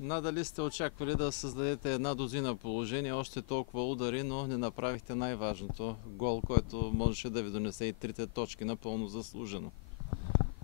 Надали сте очаквали да създадете една дозина положение, още толкова удари, но не направихте най-важното гол, който можеше да ви донесе и трите точки напълно заслужено.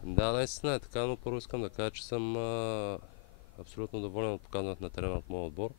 Да, наистина е така, но първо искам да кажа, че съм а, абсолютно доволен от показването на терена от моят отбор.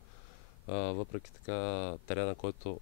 А, въпреки така терена, който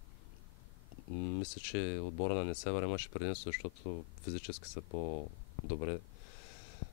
мисля, че отбора на Несевър имаше предимство, защото физически са по-добре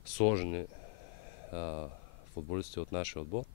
сложени а, футболисти от нашия отбор.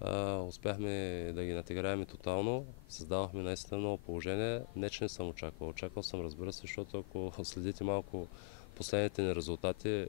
А, успяхме да ги натиграем тотално, създавахме наистина много положение. Не, че не съм очаквал. Очаквал съм, разбира се, защото ако следите малко последните ни резултати,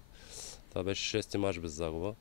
това беше шести матч без загуба.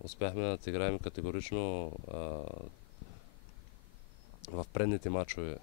Успяхме да натиграем категорично а, в предните матчове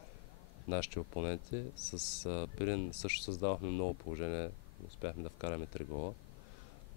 нашите опоненти. С а, Пирин също създавахме много положение. Успяхме да вкараме три гола.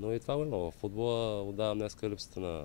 Но и това го има. В футбола отдавам днес липсата на,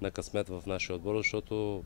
на късмет в нашия отбор, защото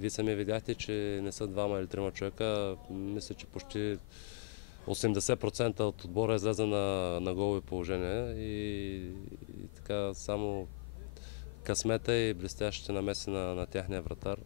вие сами видяхте, че не са двама или трима човека. Мисля, че почти 80% от отбора излезе на, на голови положение и, и така само късмета и блестящите намеси на, на тяхния вратар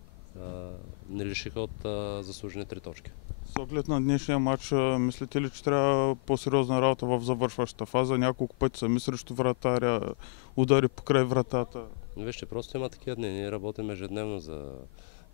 не лишиха от а, заслужени три точки. С оглед на днешния матч, мислите ли, че трябва по-сериозна работа в завършващата фаза? Няколко пъти сами срещу вратаря, удари покрай вратата. Вижте, просто има такива дни. Ние работим ежедневно за,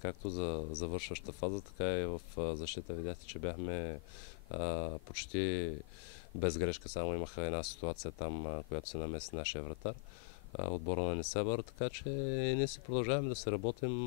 както за завършваща фаза, така и в защита. Видяхте, че бяхме а, почти без грешка. Само имаха една ситуация там, а, която се намеси нашия вратар отбора на Несебър, така че ние си продължаваме да се работим,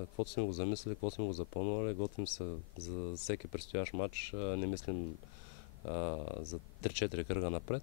каквото сме го замислили, какво сме го запълнували, готвим се за всеки предстоящ матч, не мислим а, за 3-4 кръга напред.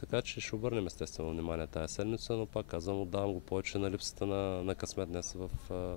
Така че ще обърнем естествено внимание тази седмица, но пак казвам, отдавам го повече на липсата на, на късмет днес в а,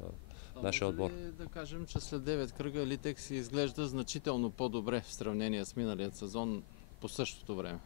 нашия отбор. ли да кажем, че след 9 кръга Литек си изглежда значително по-добре в сравнение с миналият сезон по същото време?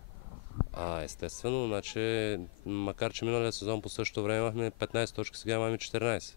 А, естествено, значи, макар че миналия сезон по същото време имахме 15 точки, сега имаме 14.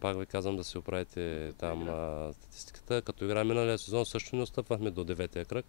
Пак ви казвам да си оправите там а, статистиката. Като игра миналия сезон също не отстъпвахме до 9-я кръг.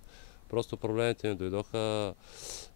Просто проблемите ни дойдоха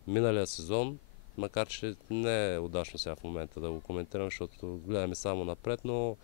миналия сезон, макар че не е удачно сега в момента да го коментирам, защото гледаме само напред, но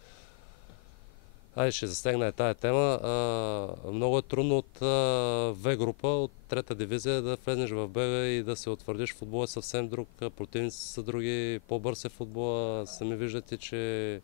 Айде ще засегна и тая тема. А, много е трудно от В група, от трета дивизия да влезеш в Б и да се утвърдиш. Футбол е съвсем друг, противници са други, по-бърз е футбола. Сами виждате, че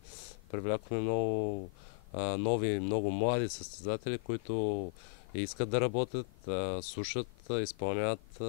привлякохме много а, нови, много млади състезатели, които искат да работят, а, слушат, изпълняват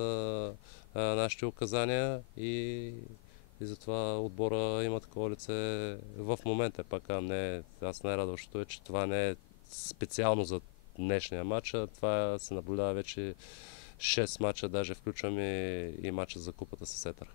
нашите указания и и затова отбора има такова лице в момента. Пак а не, аз най-радващото е, че това не е специално за днешния матч, а това се наблюдава вече 6 мача, даже включваме и матча за купата с Сетър.